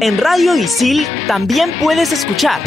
En Radio Isil también puedes escuchar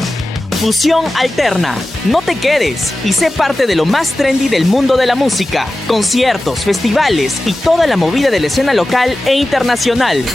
Fusión Alterna. No te quedes y sé parte de lo más trendy del mundo de la música. Conciertos, festivales y toda la movida de la escena local e internacional.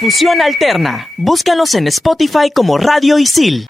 Fusión Alterna. Búscanos en Spotify como Radio Isil.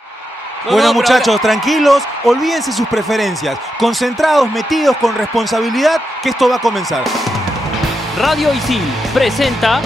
Bueno muchachos, tranquilos, olvídense sus preferencias, concentrados, metidos con responsabilidad, que esto va a comenzar. Radio Isil presenta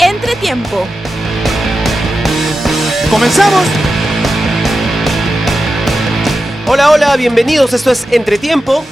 Entretiempo. ¿Comenzamos? Hola, hola, bienvenidos. Esto es Entretiempo.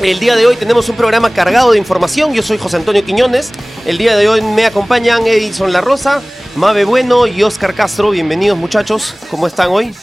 El día de hoy tenemos un programa cargado de información. Yo soy José Antonio Quiñones. El día de hoy me acompañan Edison La Rosa, Mabe Bueno y Oscar Castro. Bienvenidos, muchachos. ¿Cómo están hoy?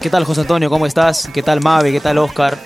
¿Qué tal, José Antonio? ¿Cómo estás? ¿Qué tal, Mabe? ¿Qué tal, Oscar?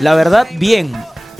La verdad, bien.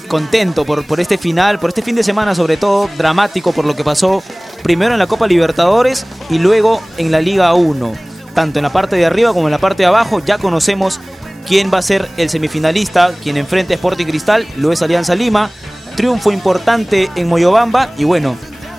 Contento por, por este final, por este fin de semana, sobre todo dramático por lo que pasó primero en la Copa Libertadores y luego en la Liga 1. Tanto en la parte de arriba como en la parte de abajo ya conocemos quién va a ser el semifinalista, quien enfrenta a Sporting Cristal, lo es Alianza Lima. Triunfo importante en Moyobamba y bueno,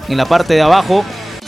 en la parte de abajo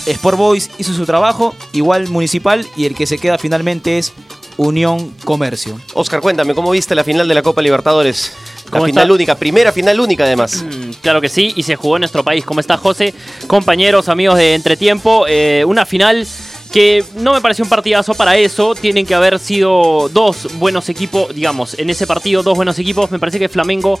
Sport Boys hizo su trabajo, igual Municipal y el que se queda finalmente es Unión Comercio. Oscar, cuéntame, ¿cómo viste la final de la Copa Libertadores? La ¿Cómo final está? única, primera final única además. Mm, Claro que sí, y se jugó en nuestro país. ¿Cómo está José? Compañeros, amigos de Entretiempo, eh, una final que no me pareció un partidazo para eso. Tienen que haber sido dos buenos equipos, digamos, en ese partido, dos buenos equipos. Me parece que Flamengo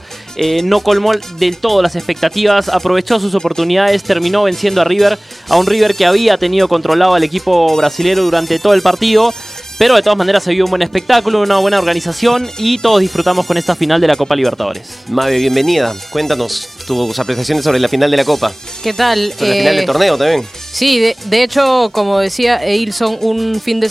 eh, no colmó del todo las expectativas, aprovechó sus oportunidades, terminó venciendo a River, a un River que había tenido controlado al equipo brasilero durante todo el partido. Pero de todas maneras se vio un buen espectáculo, una buena organización y todos disfrutamos con esta final de la Copa Libertadores. Mabe, bienvenida. Cuéntanos tus apreciaciones sobre la final de la Copa. ¿Qué tal? Sobre la Eh, final del torneo también. Sí, de, de hecho, como decía Eilson, un fin de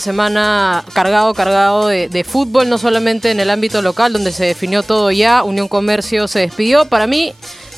semana cargado, cargado de, de fútbol, no solamente en el ámbito local, donde se definió todo ya, Unión Comercio se despidió. Para mí,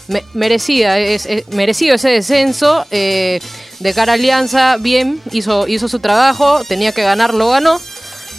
me- merecida, es, es- merecido ese descenso. eh, de cara a Alianza, bien, hizo, hizo su trabajo, tenía que ganar, lo ganó.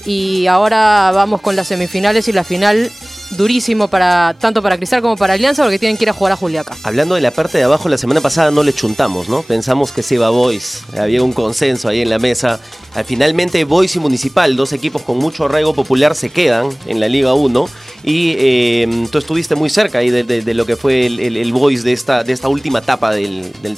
Y ahora vamos con las semifinales y la final durísimo para tanto para Cristal como para Alianza porque tienen que ir a jugar a Juliaca. Hablando de la parte de abajo, la semana pasada no le chuntamos, ¿no? Pensamos que se iba Boys. Había un consenso ahí en la mesa. Al finalmente, Boys y Municipal, dos equipos con mucho arraigo popular, se quedan en la Liga 1. Y eh, tú estuviste muy cerca ahí de, de- de lo que fue el, el, el Boys de esta, de esta última etapa del, del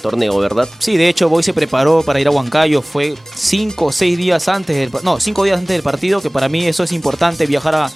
torneo, ¿verdad? Sí, de hecho, Boy se preparó para ir a Huancayo. Fue cinco o seis días antes del no, cinco días antes del partido, que para mí eso es importante, viajar a,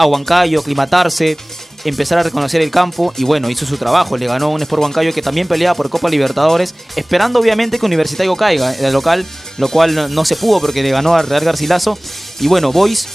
a Huancayo, aclimatarse, empezar a reconocer el campo. Y bueno, hizo su trabajo. Le ganó un Sport Huancayo que también pelea por Copa Libertadores, esperando obviamente que Universitario caiga en el local, lo cual no, no se pudo porque le ganó a Real Garcilaso. Y bueno, Boys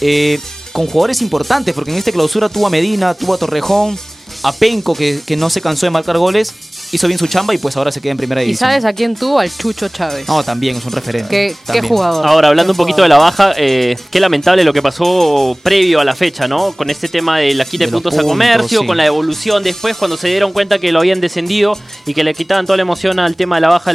eh, con jugadores importantes, porque en esta clausura tuvo a Medina, tuvo a Torrejón, a Penco, que, que no se cansó de marcar goles, hizo bien su chamba y pues ahora se queda en primera ¿Y división. sabes a quién tuvo? Al Chucho Chávez. No, también es un referente. ¿Qué, jugador? Ahora, hablando un poquito de la baja, eh, qué lamentable lo que pasó previo a la fecha, ¿no? Con este tema de la quita de, puntos, a comercio, sí. con la evolución después, cuando se dieron cuenta que lo habían descendido y que le quitaban toda la emoción al tema de la baja de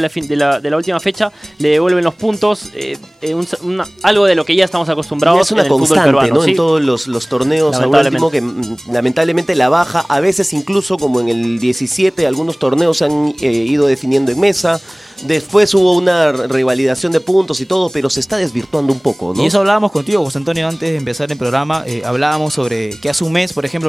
la, fin- de la, de la última fecha, le devuelven los puntos, eh, eh, un- una- algo de lo que ya estamos Y acostumbrados es una en el fútbol constante, peruano. ¿no? ¿sí? En todos los, los torneos, a Lamentablemente. último que mm, lamentablemente la baja, a veces incluso como en el 17, algunos torneos se han eh, ido definiendo en mesa. Después hubo una revalidación de puntos y todo, pero se está desvirtuando un poco, ¿no? Y eso hablábamos contigo, José Antonio, antes de empezar el programa. eh, hablábamos sobre que hace un mes, por ejemplo,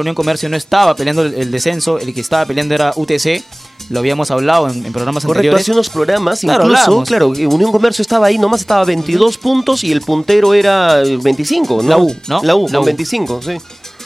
Unión Comercio no estaba peleando el, el descenso, el que estaba peleando era UTC. Lo habíamos hablado en, en programas Correcto, anteriores. hace unos programas, Claro, incluso, claro, Unión Comercio estaba ahí, nomás estaba a 22 puntos y el puntero era 25, ¿no? La U, ¿no? La U, La con U. 25, sí.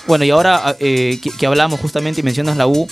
Bueno, y ahora eh, que, que hablamos justamente y mencionas la U,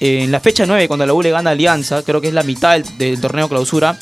en la fecha 9, cuando la U le gana Alianza, creo que es la mitad del, torneo clausura,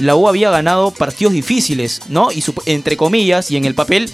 la U había ganado partidos difíciles, ¿no? Y sup- entre comillas, y en el papel,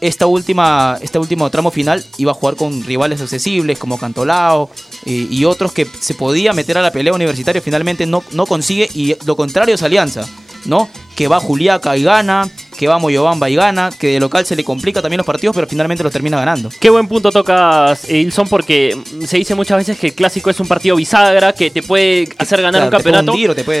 esta última, este último tramo final iba a jugar con rivales accesibles como Cantolao eh, y otros que se podía meter a la pelea universitaria, finalmente no, no consigue, y lo contrario es Alianza, ¿no? Que va Juliaca y gana, que va Moyobamba y gana, que de local se le complica también los partidos, pero finalmente los termina ganando. Qué buen punto tocas, Ilson, porque se dice muchas veces que el clásico es un partido bisagra, que te puede hacer ganar Claro, un te puede campeonato. hundir o te puede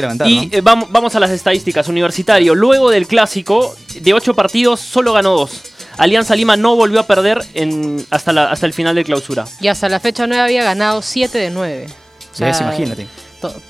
levantar, y ¿no? eh, vamos, vamos a las estadísticas. Universitario, luego del clásico, de ocho partidos, solo ganó dos. Alianza Lima no volvió a perder en, hasta, la, hasta el final de clausura. Y hasta la fecha 9 había ganado 7 de 9. Sí, es, imagínate.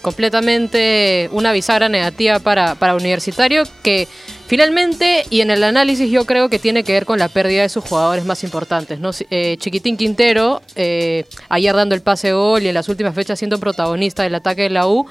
Completamente una bisagra negativa para, para Universitario que finalmente y en el análisis yo creo que tiene que ver con la pérdida de sus jugadores más importantes. ¿no? Eh, Chiquitín Quintero, eh, ayer dando el pase gol y en las últimas fechas siendo protagonista del ataque de la U.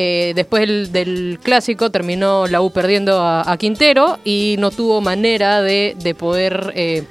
eh, después del, del clásico terminó la U perdiendo a, a Quintero y no tuvo manera de, de poder eh,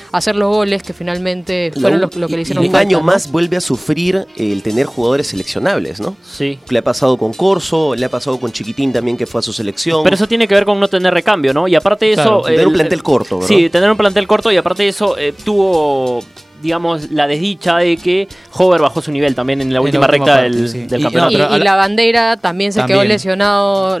hacer los goles que finalmente fueron U- lo, lo que le y- hicieron y un falta, año ¿no? más vuelve a sufrir el tener jugadores seleccionables, ¿no? Sí. Le ha pasado con Corso, le ha pasado con Chiquitín también que fue a su selección. Pero eso tiene que ver con no tener recambio, ¿no? Y aparte de Claro, eso... tener el- un plantel corto, ¿verdad? Sí, tener un plantel corto y aparte de eso eh, tuvo, digamos, la desdicha de que Hover bajó su nivel también en la En la última última recta parte, del, sí. del Y- campeonato. Y, la- bandera también se quedó lesionado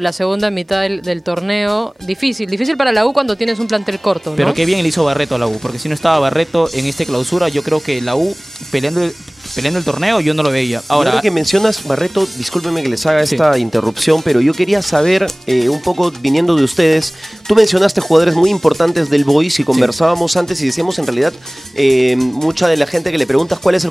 la segunda mitad del, del torneo. Difícil, difícil para la U cuando tienes un plantel corto, ¿no? Pero qué bien le hizo Barreto a la U, porque si no estaba Barreto en esta clausura, yo creo que la U peleando el, peleando el torneo yo no lo veía. Ahora que mencionas, Barreto, discúlpeme que les haga Sí. esta interrupción, pero yo quería saber eh, un poco viniendo de ustedes. Tú mencionaste jugadores muy importantes del Boys y conversábamos antes y decíamos en realidad eh, mucha de la gente que le preguntas cuál es el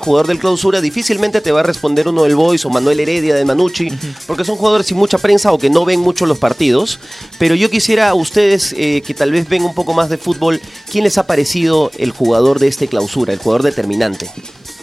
jugador del clausura difícilmente te va a responder uno del Boys o Manuel Heredia de Manucci, porque son jugadores sin mucha prensa o que no ven mucho los partidos. Pero yo quisiera a ustedes eh, que tal vez ven un poco más de fútbol, ¿quién les ha parecido el jugador de este clausura, el jugador determinante?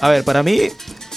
A ver, para mí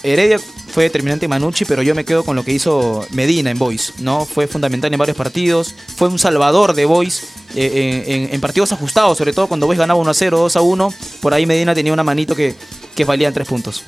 Heredia fue determinante Manucci, pero yo me quedo con lo que hizo Medina en Boys, ¿no? Fue fundamental en varios partidos, fue un salvador de Boys eh, en, en- en partidos ajustados, sobre todo cuando Boys ganaba 1 a 0, 2 a 1, por ahí Medina tenía una manito que, que valía en tres puntos.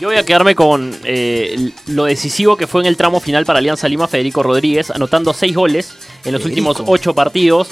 Yo voy a quedarme con eh, lo decisivo que fue en el tramo final para Alianza Lima Federico Rodríguez, anotando seis goles en los Federico. últimos ocho partidos.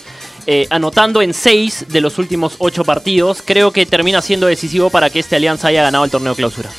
Eh, anotando en seis de los últimos ocho partidos, creo que termina siendo decisivo para que este Alianza haya ganado el torneo clausura.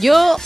Yo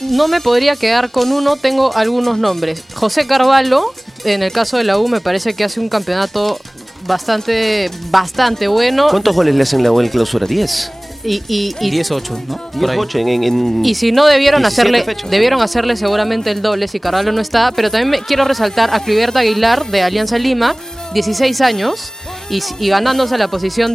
no me podría quedar con uno, tengo algunos nombres. José Carvalho, en el caso de la U, me parece que hace un campeonato bastante, bastante bueno. ¿Cuántos goles le hacen la U en clausura? ¿10? Y, y, y- 10-8, ¿no? Por ahí. 18 en, en- Y si no debieron 17 hacerle, debieron hacerle seguramente el doble si Carvalho no está, pero también me quiero resaltar a Cliberta Aguilar de Alianza Lima, 16 años, y, y ganándose la posición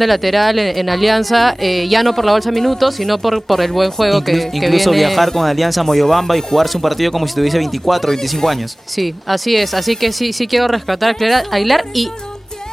de lateral en, en Alianza, eh, ya no por la bolsa de minutos, sino por, por el buen juego que, Inclu- que incluso viene- viajar con Alianza Moyobamba y jugarse un partido como si tuviese 24 o 25 años. Sí, así es, así que sí, sí quiero rescatar a Cliberta Aguilar y,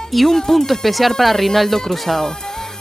y un punto especial para Rinaldo Cruzado.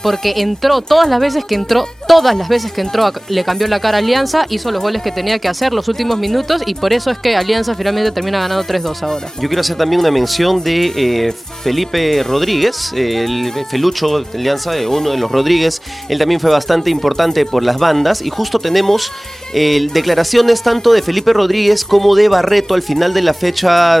Porque entró, todas las veces que entró, todas las veces que entró, le cambió la cara a Alianza, hizo los goles que tenía que hacer los últimos minutos y por eso es que Alianza finalmente termina ganando 3-2 ahora. Yo quiero hacer también una mención de eh, Felipe Rodríguez, el Felucho de Alianza, eh, uno de los Rodríguez. Él también fue bastante importante por las bandas. Y justo tenemos eh, declaraciones tanto de Felipe Rodríguez como de Barreto al final de la fecha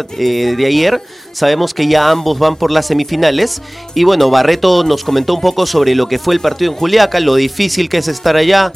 eh, de ayer. Sabemos que ya ambos van por las semifinales. Y bueno, Barreto nos comentó un poco sobre lo que fue el partido en Juliaca, lo difícil que es estar allá.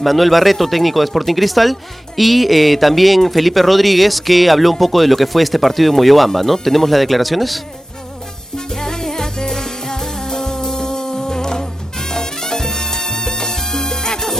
Manuel Barreto, técnico de Sporting Cristal, y eh, también Felipe Rodríguez, que habló un poco de lo que fue este partido en Moyobamba, ¿no? ¿Tenemos las declaraciones?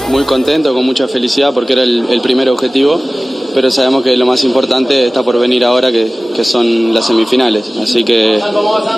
Muy contento, con mucha felicidad porque era el, el primer objetivo, pero sabemos que lo más importante está por venir ahora, que, que son las semifinales. Así que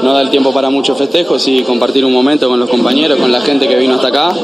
no da el tiempo para muchos festejos y compartir un momento con los compañeros, con la gente que vino hasta acá,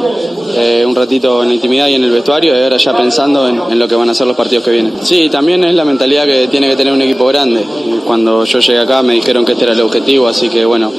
eh, un ratito en la intimidad y en el vestuario, y ahora ya pensando en, en lo que van a ser los partidos que vienen. Sí, también es la mentalidad que tiene que tener un equipo grande. Cuando yo llegué acá me dijeron que este era el objetivo, así que bueno,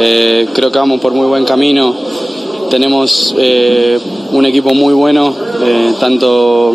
eh, creo que vamos por muy buen camino. Tenemos eh, un equipo muy bueno, tanto,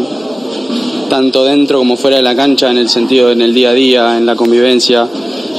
tanto dentro como fuera de la cancha, en el sentido en el día a día, en la convivencia.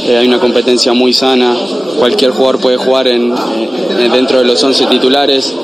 Eh, hay una competencia muy sana, cualquier jugador puede jugar en, eh, dentro de los 11 titulares.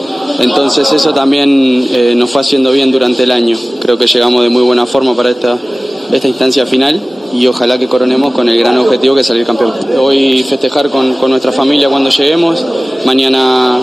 Entonces eso también eh, nos fue haciendo bien durante el año. Creo que llegamos de muy buena forma para esta, esta instancia final y ojalá que coronemos con el gran objetivo que es salir campeón. Hoy festejar con, con nuestra familia cuando lleguemos, mañana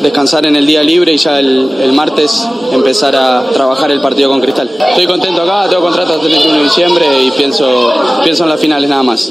descansar en el día libre y ya el, el martes empezar a trabajar el partido con Cristal. Estoy contento acá, tengo contrato hasta el 31 de diciembre y pienso, pienso en las finales nada más.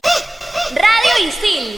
Radio Isil.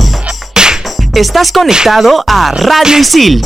Estás conectado a Radio Isil.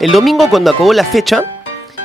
El domingo, cuando acabó la fecha,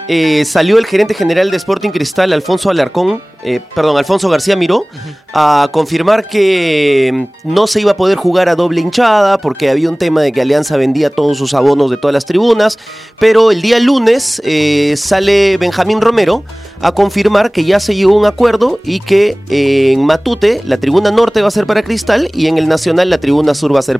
eh, salió el gerente general de Sporting Cristal, Alfonso Alarcón, eh, perdón, Alfonso García Miró, a confirmar que mm, no se iba a poder jugar a doble hinchada porque había un tema de que Alianza vendía todos sus abonos de todas las tribunas. Pero el día lunes eh, sale Benjamín Romero a confirmar que ya se llegó a un acuerdo y que en Matute la tribuna norte va a ser para Cristal y en el Nacional la tribuna sur va a ser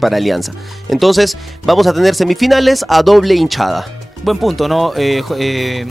para Alianza. Entonces vamos a tener semifinales a doble hinchada. Buen punto, ¿no? Eh, eh,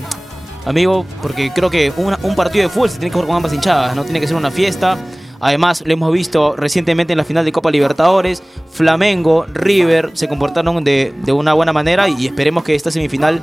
amigo, porque creo que una- un partido de fútbol se tiene que jugar con ambas hinchadas, no tiene que ser una fiesta. Además, lo hemos visto recientemente en la final de Copa Libertadores, Flamengo, River se comportaron de, de una buena manera y esperemos que esta semifinal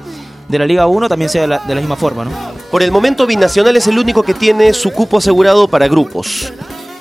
de la Liga 1 también sea de la, de la misma forma, ¿no? Por el momento Binacional es el único que tiene su cupo asegurado para grupos.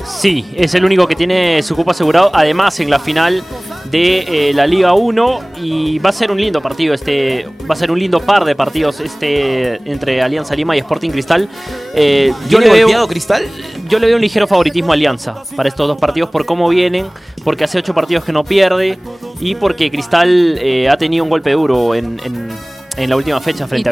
Sí, es el único que tiene su cupo asegurado. Además, en la final de eh, la Liga 1. Y va a ser un lindo partido. Este, va a ser un lindo par de partidos este entre Alianza Lima y Sporting Cristal. Eh, yo, ¿Viene le veo, Cristal? yo le veo un ligero favoritismo a Alianza para estos dos partidos por cómo vienen. Porque hace ocho partidos que no pierde. Y porque Cristal eh, ha tenido un golpe duro en, en- en la última fecha frente a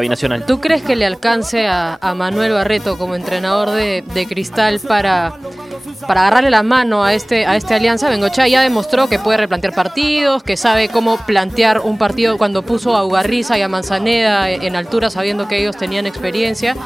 Binacional. ¿Tú crees que le alcance a, a Manuel Barreto como entrenador de, de Cristal para, para agarrarle la mano a este, a este alianza? Bengochea ya demostró que puede replantear partidos, que sabe cómo plantear un partido cuando puso a Ugarriza y a Manzaneda en altura sabiendo que ellos tenían experiencia.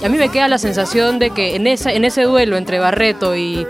Y a mí me queda la sensación de que en, esa, en ese duelo entre Barreto y,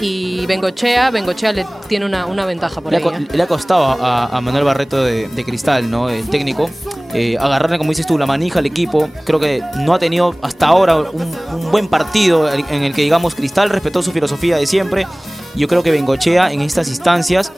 y Bengochea, Bengochea le tiene una, una ventaja por Le ahí. ¿eh? le ha costado a, a Manuel Barreto de, de Cristal, ¿no? El técnico. eh, agarrarle, como dices tú, la manija al equipo. Creo que no ha tenido hasta ahora un, un buen partido en el que, digamos, Cristal respetó su filosofía de siempre. Yo creo que Bengochea en estas instancias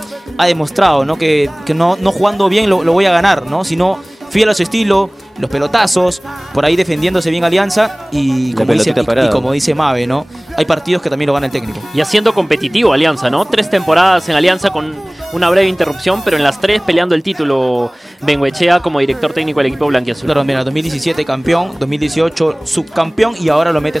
ha demostrado, ¿no? Que, que no, no jugando bien lo, lo voy a ganar, ¿no? Sino fiel a su estilo, los pelotazos, por ahí defendiéndose bien Alianza y como, dice, y- y parada. como dice Mave, ¿no? Hay partidos que también lo gana el técnico. Y haciendo competitivo Alianza, ¿no? Tres temporadas en Alianza con una breve interrupción, pero en las tres peleando el título Benguechea como director técnico del equipo blanquiazul. Claro, mira, 2017 campeón, 2018 subcampeón y ahora lo mete a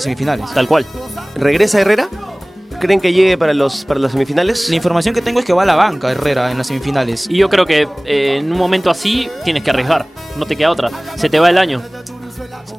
semifinales. Tal cual. ¿Regresa Herrera? ¿Creen que llegue para, los, para las semifinales? La información que tengo es que va a la banca Herrera en las semifinales. Y yo creo que eh, en un momento así tienes que arriesgar. No te queda otra. Se te va el año.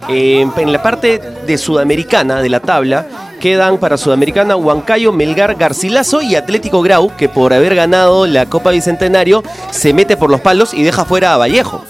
Eh, en la parte de Sudamericana de la tabla quedan para Sudamericana Huancayo, Melgar, Garcilaso y Atlético Grau, que por haber ganado la Copa Bicentenario se mete por los palos y deja fuera a Vallejo.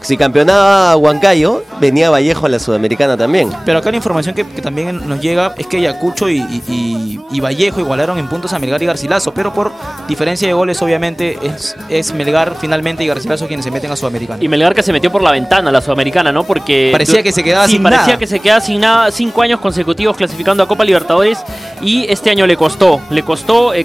Si campeonaba Huancayo, venía Vallejo a la Sudamericana también. Pero acá la información que, que también nos llega es que Ayacucho y, y- y- y Vallejo igualaron en puntos a Melgar y Garcilaso, pero por diferencia de goles obviamente es, es Melgar finalmente y Garcilaso quienes se meten a Sudamericana. Y Melgar que se metió por la ventana a la Sudamericana, ¿no? Porque. Parecía que se quedaba Sí, sin parecía nada. que se quedaba sin nada. Cinco años consecutivos clasificando a Copa Libertadores. Y este año le costó. Le costó, eh,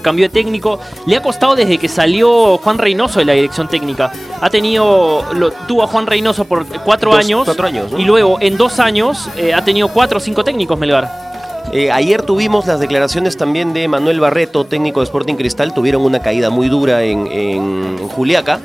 cambió de técnico. Le ha costado desde que salió Juan Reynoso de la dirección técnica. Ha tenido. Lo, tuvo a Juan Reynoso por cuatro Dos- años. cuatro años, ¿no? Y luego, en dos años, eh, ha tenido cuatro o cinco técnicos Melgar. Eh, ayer tuvimos las declaraciones también de Manuel Barreto, técnico de Sporting Cristal. Tuvieron una caída muy dura en, en- en Juliaca.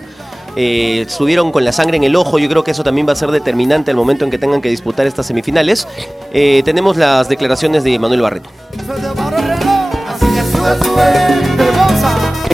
Eh, estuvieron con la sangre en el ojo. Yo creo que eso también va a ser determinante al momento en que tengan que disputar estas semifinales. Eh, tenemos las declaraciones de Manuel Barreto.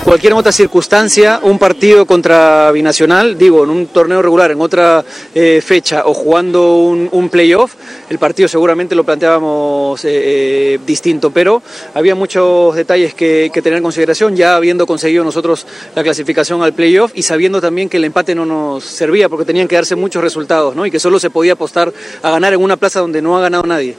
Cualquier otra circunstancia, un partido contra Binacional, digo, en un torneo regular, en otra eh, fecha o jugando un, un playoff, el partido seguramente lo planteábamos eh, eh, distinto, pero había muchos detalles que, que tener en consideración, ya habiendo conseguido nosotros la clasificación al playoff y sabiendo también que el empate no nos servía porque tenían que darse muchos resultados ¿no? y que solo se podía apostar a ganar en una plaza donde no ha ganado nadie.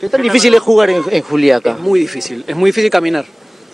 ¿Qué tan difícil es jugar en, en Juliaca? Es muy difícil, es muy difícil caminar.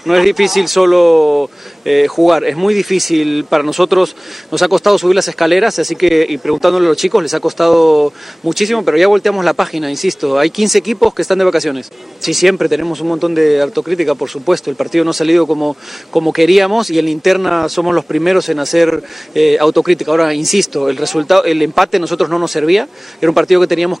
No es difícil solo eh, jugar, es muy difícil para nosotros. Nos ha costado subir las escaleras, así que, y preguntándole a los chicos, les ha costado muchísimo, pero ya volteamos la página, insisto. Hay 15 equipos que están de vacaciones. Sí, siempre tenemos un montón de autocrítica, por supuesto. El partido no ha salido como, como queríamos y en la interna somos los primeros en hacer eh, autocrítica. Ahora, insisto, el resultado, el empate a nosotros no nos servía. Era un partido que teníamos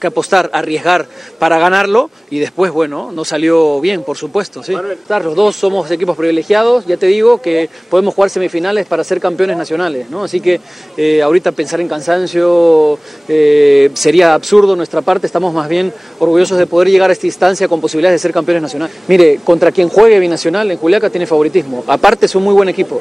que apostar, arriesgar para ganarlo y después, bueno, no salió bien, por supuesto. Sí. Los dos somos equipos privilegiados, ya te digo que podemos jugar semifinales para ser campeones nacionales, ¿no? Así que eh, ahorita pensar en cansancio eh, sería absurdo nuestra parte, estamos más bien orgullosos de poder llegar a esta instancia con posibilidades de ser campeones nacionales. Mire, contra quien juegue Binacional en Juliaca tiene favoritismo, aparte es un muy buen equipo.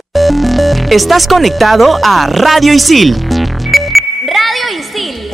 Estás conectado a Radio Isil. Radio Isil.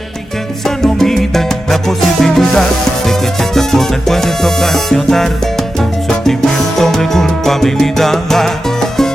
la posibilidad de que puedes ocasionar un sentimiento de culpabilidad.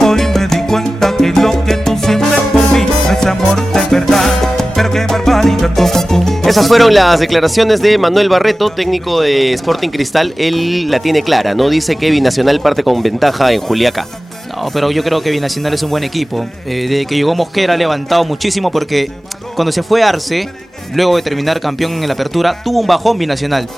Hoy me di cuenta que lo que tú sientes por mí no es amor de verdad, pero qué barbaridad como tú. Esas fueron las declaraciones de Manuel Barreto, técnico de Sporting Cristal. Él la tiene clara, ¿no? Dice que Binacional parte con ventaja en Juliaca. No, pero yo creo que Binacional es un buen equipo. Eh, desde que llegó Mosquera ha levantado muchísimo porque cuando se fue Arce, luego de terminar campeón en la apertura, tuvo un bajón Binacional.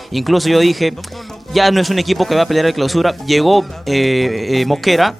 Incluso yo dije, ya no es un equipo que va a pelear el clausura. Llegó eh, eh, Mosquera,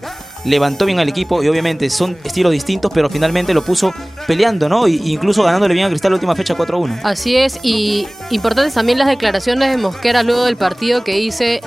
levantó bien al equipo y obviamente son estilos distintos, pero finalmente lo puso peleando, ¿no? Y, incluso ganándole bien a Cristal la última fecha 4-1. Así es, y importantes también las declaraciones de Mosquera luego del partido que dice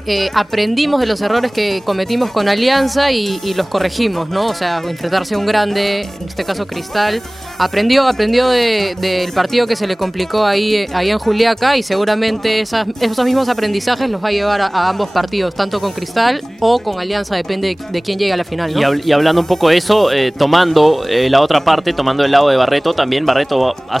eh, aprendimos de los errores que cometimos con Alianza y, los corregimos, ¿no? O sea, enfrentarse a un grande, en este caso Cristal, aprendió, aprendió de- del partido que se le complicó ahí, eh, ahí en Juliaca y seguramente esos mismos aprendizajes los va a llevar a, ambos partidos, tanto con Cristal o con Alianza, depende de, quién llegue a la final, ¿no? Y, habl- y hablando un poco de eso, eh, tomando la otra parte, tomando el lado de Barreto, también Barreto ha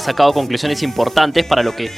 sacado conclusiones importantes para lo que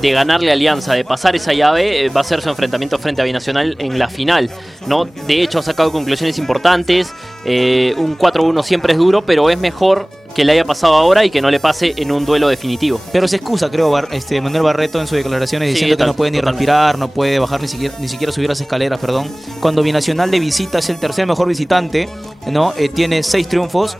de ganarle Alianza, de pasar esa llave, va a ser su enfrentamiento frente a Binacional en la final. ¿no? De hecho, ha sacado conclusiones importantes. eh, un 4-1 siempre es duro, pero es mejor que le haya pasado ahora y que no le pase en un duelo definitivo. Pero se excusa, creo, Bar- este, Manuel Barreto en sus declaraciones Sí, diciendo que no puede ni totalmente. respirar, no puede bajar ni siquiera, ni siquiera subir las escaleras, perdón. Cuando Binacional de visita es el tercer mejor visitante, ¿no? Eh, tiene seis triunfos,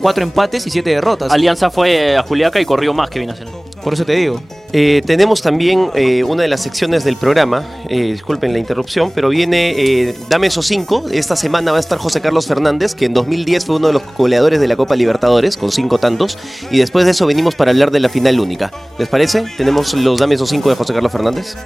cuatro empates y siete derrotas. Alianza fue a Juliaca y corrió más que Binacional. Por eso te digo. Eh, tenemos también eh, una de las secciones del programa, eh, disculpen la interrupción, pero viene Dame esos cinco. Esta semana va a estar José Carlos Fernández, que en 2010 fue uno de los goleadores de la Copa Libertadores, con cinco tantos. Y después de eso venimos para hablar de la final única. ¿Les parece? Tenemos los Dame esos cinco de José Carlos Fernández.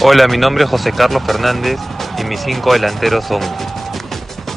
Hola, mi nombre es José Carlos Fernández y mis cinco delanteros son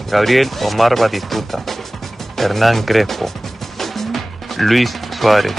Gabriel Omar Batistuta, Hernán Crespo, Luis Suárez,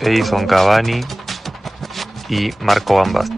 Edison Cavani y Marco Van Basten.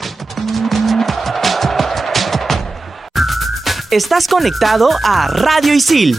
Estás conectado a Radio Isil.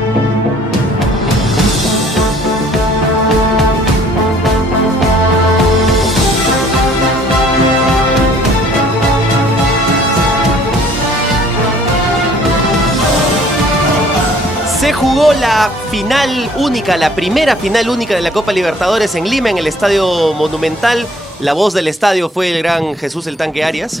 La final única, la primera final única de la Copa Libertadores en Lima, en el Estadio Monumental. La voz del estadio fue el gran Jesús el Tanque Arias.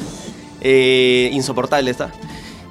Eh, insoportable está.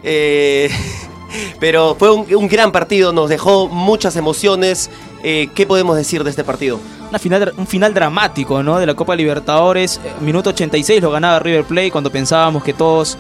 Eh, pero fue un, gran partido, nos dejó muchas emociones. Eh, ¿Qué podemos decir de este partido? Una final, un final dramático, ¿no? De la Copa Libertadores. Minuto 86 lo ganaba River Plate cuando pensábamos que todos.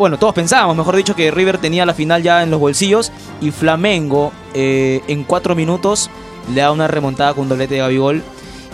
Bueno, todos pensábamos, mejor dicho, que River tenía la final ya en los bolsillos. Y Flamengo, eh, en cuatro minutos, le da una remontada con un doblete de Gabigol.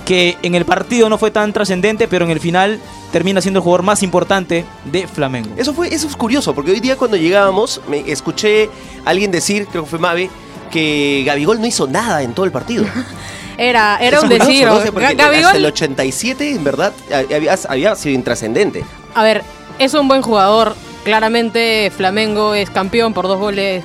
Que en el partido no fue tan trascendente, pero en el final termina siendo el jugador más importante de Flamengo. Eso fue, eso es curioso, porque hoy día cuando llegábamos, me escuché a alguien decir, creo que fue Mabe, que Gabigol no hizo nada en todo el partido. Era, era Es un curioso, decir. ¿no? Gabigol- Hasta el 87, en verdad, había, había sido intrascendente. A ver, es un buen jugador. Claramente Flamengo es campeón por dos goles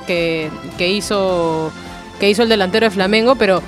que, que hizo que hizo el delantero de Flamengo, pero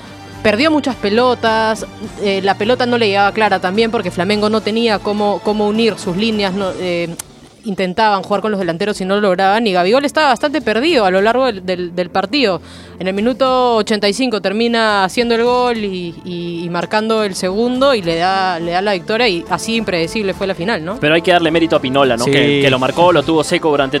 perdió muchas pelotas. eh, la pelota no le llegaba clara también porque Flamengo no tenía cómo, cómo unir sus líneas. eh, intentaban jugar con los delanteros y no lo lograban. Y Gabigol estaba bastante perdido a lo largo del, del- del partido. En el minuto 85 termina haciendo el gol y, y- y marcando el segundo y le da, le da la victoria. Y así impredecible fue la final, ¿no? Pero hay que darle mérito a Pinola, ¿no? Sí. Que, que lo marcó, lo tuvo seco durante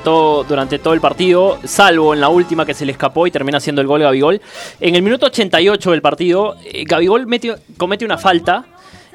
todo, durante todo el partido, salvo en la última que se le escapó y termina haciendo el gol Gabigol. En el minuto 88 del partido, eh, Gabigol metió- comete una falta.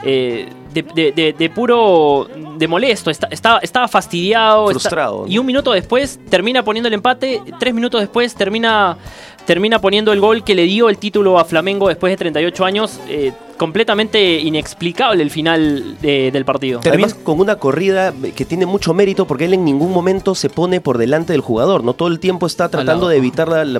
Eh, de, de- de- de puro de molesto, está- estaba, estaba fastidiado está- Frustrado, ¿no? y un minuto después termina poniendo el empate, tres minutos después termina termina poniendo el gol que le dio el título a Flamengo después de 38 años. eh, completamente inexplicable el final de- del partido. Además, con una corrida que tiene mucho mérito porque él en ningún momento se pone por delante del jugador, ¿no? Todo el tiempo está tratando de evitar la, la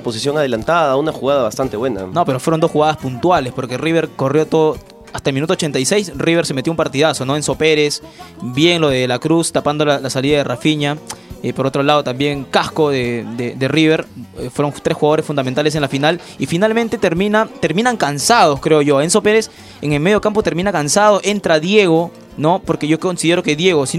posición adelantada, una jugada bastante buena. No, pero fueron dos jugadas puntuales, porque River corrió todo. Hasta el minuto 86, River se metió un partidazo, ¿no? Enzo Pérez, bien lo de la Cruz, tapando la, salida de Rafinha. Eh, por otro lado, también casco de, de- River. Eh, fueron tres jugadores fundamentales en la final. Y finalmente termina, terminan cansados, creo yo. Enzo Pérez en el medio campo termina cansado. Entra Diego, ¿no? Porque yo considero que Diego, si,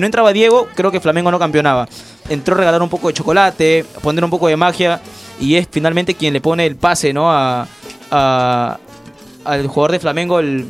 no entraba Diego, creo que Flamengo no campeonaba. Entró a regalar un poco de chocolate, poner un poco de magia. Y es finalmente quien le pone el pase, ¿no? A, a- al jugador de Flamengo, el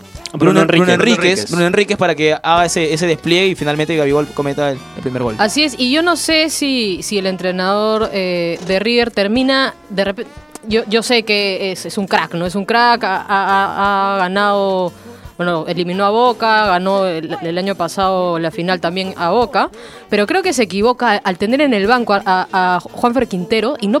Bruno Bruno, Enríquez. Bruno Enríquez, Bruno Enríquez. Bruno Enríquez para que haga ese, ese despliegue y finalmente Gabigol cometa el, el primer gol. Así es, y yo no sé si, si el entrenador eh, de River termina de repente. Yo, yo sé que es, es un crack, ¿no? Es un crack, ha, ha- ha ganado, bueno, eliminó a Boca, ganó el, el año pasado la final también a Boca, pero creo que se equivoca al tener en el banco a, a, a Juanfer Quintero y no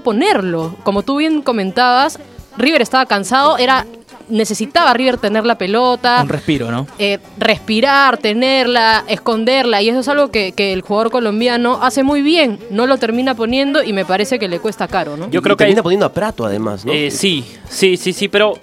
ponerlo. Como tú bien comentabas, River estaba cansado, era necesitaba River tener la pelota Un respiro, ¿no? eh, respirar, tenerla, esconderla, y eso es algo que, que el jugador colombiano hace muy bien, no lo termina poniendo y me parece que le cuesta caro, ¿no? Yo Y creo que termina hay- poniendo a Prato además, ¿no? Eh, sí, sí, sí, sí, pero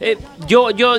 eh, yo, yo,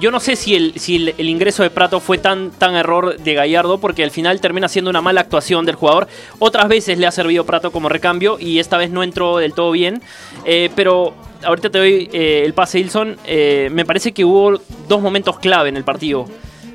yo no sé si el, si el, el ingreso de Prato fue tan, tan error de Gallardo, porque al final termina siendo una mala actuación del jugador. Otras veces le ha servido Prato como recambio y esta vez no entró del todo bien. Eh, pero ahorita te doy eh, el pase, Ilson. Eh, me parece que hubo dos momentos clave en el partido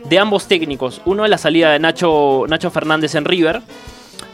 de ambos técnicos. Uno es la salida de Nacho, Nacho Fernández en River.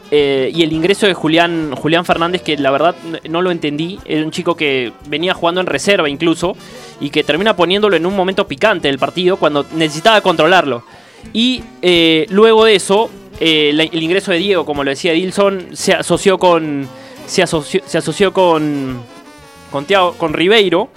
Eh, y el ingreso de Julián, Julián Fernández, que la verdad no lo entendí, era un chico que venía jugando en reserva incluso, y que termina poniéndolo en un momento picante del partido cuando necesitaba controlarlo. Y eh, luego de eso, el ingreso de Diego, como lo decía Dilson, se asoció con. Se asoció, se asoció con. Con, Thiago- con Ribeiro.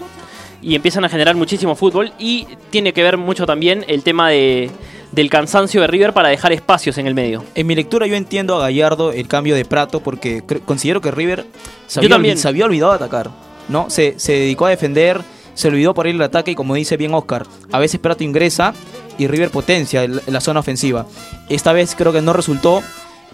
Y empiezan a generar muchísimo fútbol. Y tiene que ver mucho también el tema de, del cansancio de River para dejar espacios en el medio. En mi lectura yo entiendo a Gallardo el cambio de Prato porque considero que River se había, se había olvidado de atacar, ¿no? Se, se dedicó a defender, se olvidó por ir al ataque y como dice bien Oscar, a veces Prato ingresa y River potencia la zona ofensiva. Esta vez creo que no resultó.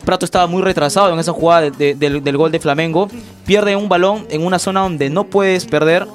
Prato estaba muy retrasado en esa jugada de- de- del, del gol de Flamengo. Pierde un balón en una zona donde no puedes perder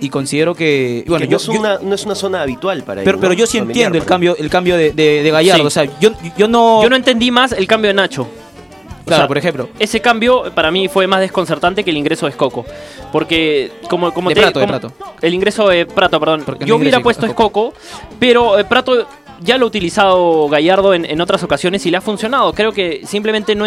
y considero que... Bueno, Que yo, no, es yo- una, no es una zona habitual para él. pero, ¿no? pero yo sí Familiar entiendo el él. cambio, el cambio de, de- de Gallardo. Sí. O sea, yo, yo no... Yo no entendí más el cambio de Nacho. O Claro, sea, por ejemplo. Ese cambio para mí fue más desconcertante que el ingreso de Escoco. Porque, como, como De te Prato, de Prato. El ingreso de Prato, perdón. Porque Yo hubiera puesto Escoco. Escoco, pero eh, Prato ya lo ha utilizado Gallardo en, en otras ocasiones y le ha funcionado. Creo que simplemente no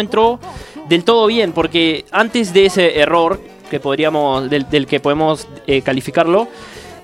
entró del todo bien, porque antes de ese error, que podríamos, del, del que podemos eh, calificarlo,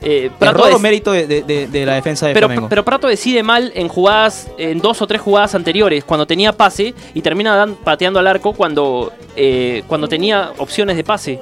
eh, Prato Error o mérito de, de- de- de la defensa de pero, Flamengo. pero Prato decide mal en jugadas, en dos o tres jugadas anteriores, cuando tenía pase y termina dan- pateando al arco cuando, eh, cuando tenía opciones de pase.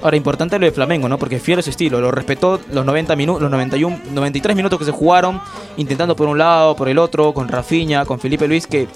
Ahora, importante lo de Flamengo, ¿no? Porque fiel a su estilo, lo respetó los 90 minutos, los 91, 93 minutos que se jugaron, intentando por un lado, por el otro, con Rafinha, con Felipe Luis, que,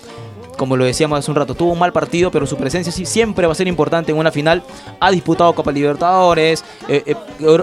como lo decíamos hace un rato, tuvo un mal partido, pero su presencia sí siempre va a ser importante en una final. Ha disputado Copa Libertadores, eh, eh,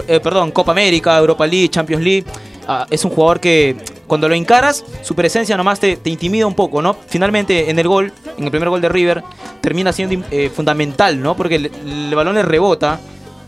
eh, perdón, Copa América, Europa League, Champions League. Ah, es un jugador que cuando lo encaras, su presencia nomás te, te intimida un poco, ¿no? Finalmente en el gol, en el primer gol de River, termina siendo fundamental, ¿no? Porque el, el balón le rebota,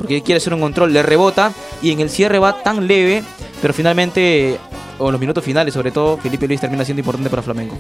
porque quiere hacer un control, le rebota y en el cierre va tan leve, pero finalmente, o en los minutos finales sobre todo, Felipe Luis termina siendo importante para Flamengo.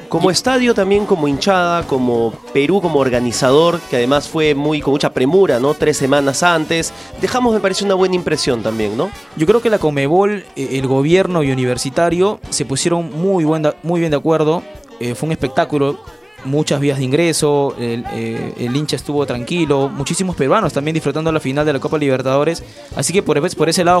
Como estadio también, como hinchada, como Perú, como organizador, que además fue muy con mucha premura, ¿no? Tres semanas antes. Dejamos, me parece, una buena impresión también, ¿no? Yo creo que la Comebol, eh, el gobierno y universitario se pusieron muy, buen muy bien de acuerdo. Eh, fue un espectáculo, muchas vías de ingreso, el, eh, el hincha estuvo tranquilo, muchísimos peruanos también disfrutando la final de la Copa Libertadores. Así que por, por ese lado,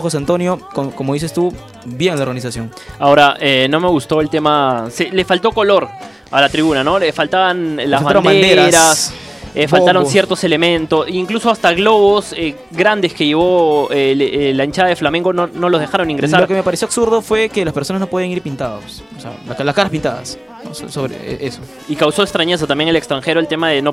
José Antonio, com- como dices tú, bien la organización. Ahora, eh, no me gustó el tema. se- le faltó color a la tribuna, ¿no? Le faltaban las banderas. banderas, eh, faltaron ciertos elementos, incluso hasta globos eh, grandes que llevó eh, le- eh, la hinchada de Flamengo no, no los dejaron ingresar. Lo que me pareció absurdo fue que las personas no pueden ir pintados, o sea, las, las caras pintadas. So- Sobre eh, eso. Y causó extrañeza también el extranjero el tema de no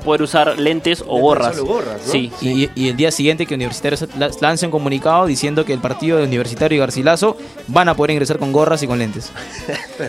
poder usar lentes o gorras. solo gorras, ¿no? Sí. Y, y el día siguiente que Universitarios la- lance un comunicado diciendo que el partido de Universitario y Garcilaso van a poder ingresar con gorras y con lentes.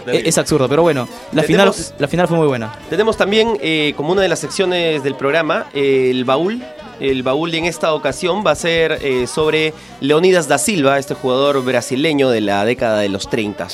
E- es absurdo, pero bueno, la final, la final fue muy buena. Tenemos también eh, como una de las secciones del programa eh, el baúl. El baúl en esta ocasión va a ser eh, sobre Leonidas da Silva, este jugador brasileño de la década de los 30.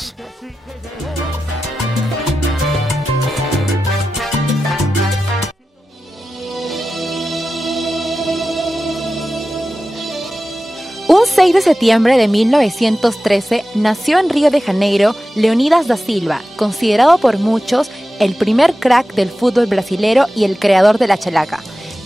6 de septiembre de 1913 nació en Río de Janeiro Leonidas da Silva, considerado por muchos el primer crack del fútbol brasilero y el creador de la chalaca.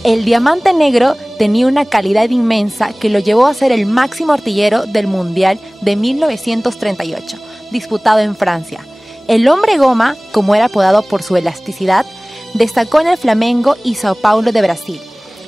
El diamante negro tenía una calidad inmensa que lo llevó a ser el máximo artillero del Mundial de 1938, disputado en Francia. El hombre goma, como era apodado por su elasticidad, destacó en el Flamengo y Sao Paulo de Brasil,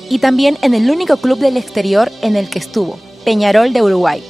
y también en el único club del exterior en el que estuvo, Peñarol de Uruguay.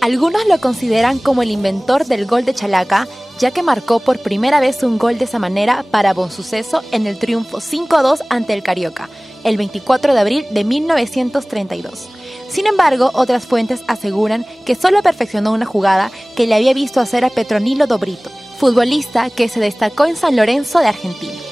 Algunos lo consideran como el inventor del gol de Chalaca, ya que marcó por primera vez un gol de esa manera para Bonsuceso en el triunfo 5-2 ante el Carioca, el 24 de abril de 1932. Sin embargo, otras fuentes aseguran que solo perfeccionó una jugada que le había visto hacer a Petronilo Dobrito, futbolista que se destacó en San Lorenzo de Argentina.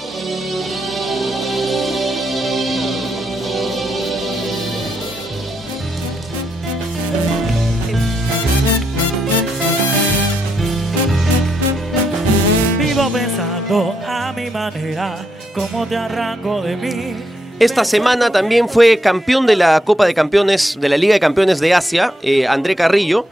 Manera, cómo te arranco de mí. Esta semana también fue campeón de la Copa de Campeones, de la Liga de Campeones de Asia, eh, André Carrillo.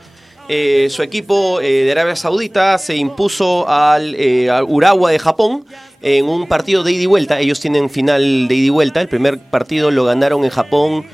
Eh, su equipo eh, de Arabia Saudita se impuso al, eh, al Urawa de Japón en un partido de ida y vuelta. Ellos tienen final de ida y vuelta. El primer partido lo ganaron en Japón,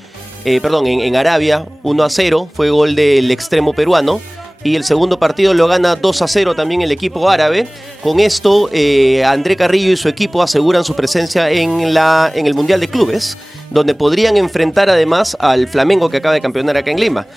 perdón, en, en Arabia 1 a 0. Fue gol del extremo peruano. Y el segundo partido lo gana 2 a 0 también el equipo árabe. Con esto, eh, André Carrillo y su equipo aseguran su presencia en, la, en el Mundial de Clubes, donde podrían enfrentar además al Flamengo que acaba de campeonar acá en Lima.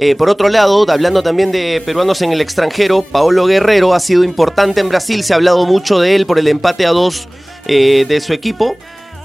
Eh, por otro lado, hablando también de peruanos en el extranjero, Paolo Guerrero ha sido importante en Brasil, se ha hablado mucho de él por el empate a dos eh, de su equipo,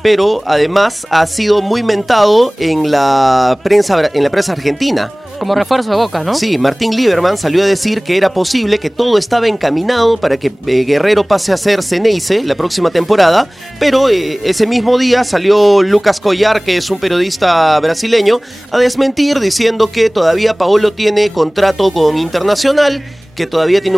pero además ha sido muy mentado en la prensa, en la prensa argentina. Como refuerzo de Boca, ¿no? Sí, Martín Lieberman salió a decir que era posible que todo estaba encaminado para que eh, Guerrero pase a ser Ceneice la próxima temporada, pero eh, ese mismo día salió Lucas Collar, que es un periodista brasileño, a desmentir diciendo que todavía Paolo tiene contrato con Internacional, que todavía tiene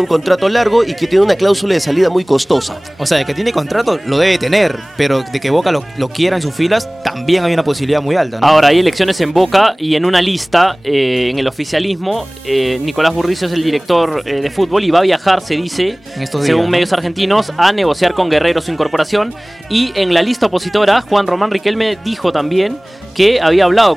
un contrato largo y que tiene una cláusula de salida muy costosa. O sea, de que tiene contrato lo debe tener, pero de que Boca lo, lo quiera en sus filas también hay una posibilidad muy alta. ¿no? Ahora hay elecciones en Boca y en una lista eh, en el oficialismo, eh, Nicolás Burricio es el director eh, de fútbol y va a viajar, se dice, En estos días, según ¿no? medios argentinos, a negociar con Guerrero su incorporación. Y en la lista opositora, Juan Román Riquelme dijo también que había hablado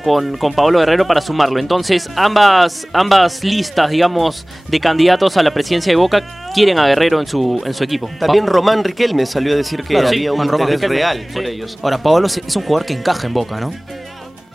con, con Paolo Guerrero para sumarlo. Entonces, ambas, ambas listas, digamos, de candidatos a la presidencia de Boca quieren a Guerrero en su, en su equipo. También Román Riquelme salió a decir que Claro, sí, había un Román interés Riquelme. real por ellos. Ahora, Paolo es un jugador que encaja en Boca, ¿no?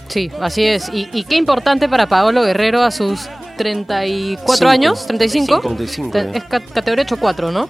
Sí, así es. Y, y qué importante para Paolo Guerrero a sus 34 Cinco. años, 35. 35, Te- eh. Es ca- categoría 8-4, ¿no?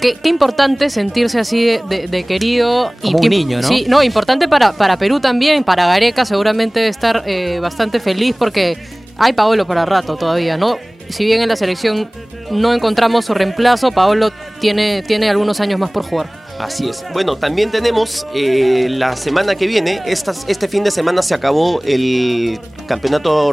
Qué, qué importante sentirse así de, de- de querido. Como un que- niño, ¿no? Sí, no, importante para, para Perú también, para Gareca seguramente debe estar eh, bastante feliz porque hay Paolo para rato todavía, ¿no? Si bien en la selección no encontramos su reemplazo, Paolo tiene, tiene algunos años más por jugar. Así es. Bueno, también tenemos eh, la semana que viene, este fin de semana se acabó el campeonato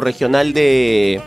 regional de,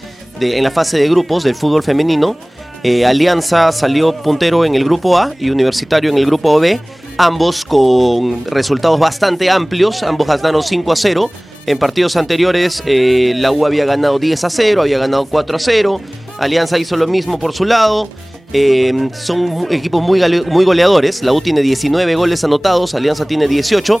de- en la fase de grupos del fútbol femenino. Eh, Alianza salió puntero en el grupo A y Universitario en el grupo B, ambos con resultados bastante amplios, ambos ganaron 5 a 0. En partidos anteriores eh, la U había ganado 10 a 0, había ganado 4 a 0, Alianza hizo lo mismo por su lado. Eh, son equipos muy, muy goleadores. La U tiene 19 goles anotados, Alianza tiene 18.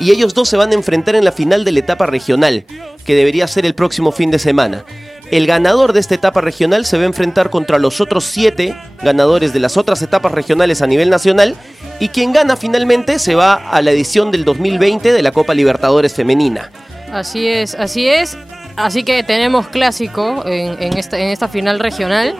Y ellos dos se van a enfrentar en la final de la etapa regional, que debería ser el próximo fin de semana. El ganador de esta etapa regional se va a enfrentar contra los otros 7 ganadores de las otras etapas regionales a nivel nacional. Y quien gana finalmente se va a la edición del 2020 de la Copa Libertadores Femenina. Así es, así es. Así que tenemos clásico en, esta, final regional.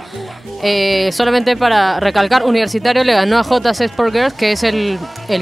Eh, solamente para recalcar, Universitario le ganó a JC Sport Girls, que es el,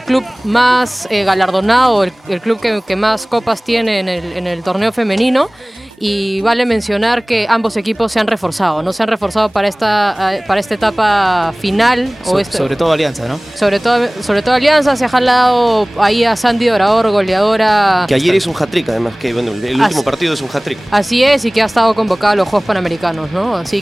club más eh, galardonado, el, club que, más copas tiene en el torneo femenino. Y vale mencionar que ambos equipos se han reforzado, no se han reforzado para esta, eh, para esta etapa final. o este- sobre todo Alianza, ¿no? sobre todo, sobre todo Alianza, se ha jalado ahí a Sandy Dorador, goleadora. Que ayer hizo un hat-trick, además, que bueno, el último partido es un hat-trick. Así es, y que ha estado convocado a los Juegos Panamericanos, ¿no? Así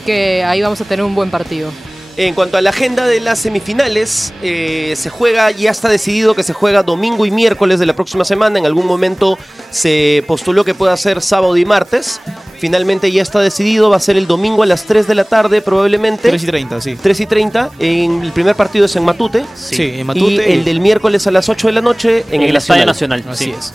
que ahí vamos a tener un buen partido. En cuanto a la agenda de las semifinales, eh, se juega, ya está decidido que se juega domingo y miércoles de la próxima semana. En algún momento se postuló que pueda ser sábado y martes. Finalmente ya está decidido, va a ser el domingo a las 3 de la tarde probablemente. 3 y 30, sí. 3 y 30. En el primer partido es en Matute. Sí, en Matute. Y el del miércoles a las 8 de la noche en, En el Estadio Nacional, Así sí. es.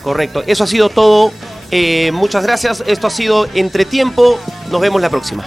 Correcto. Eso ha sido todo. Eh, muchas gracias. Esto ha sido Entretiempo. Nos vemos la próxima.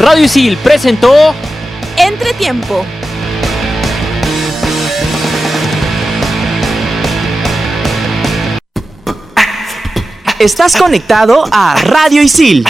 Radio Isil presentó Entretiempo. Estás conectado a Radio Isil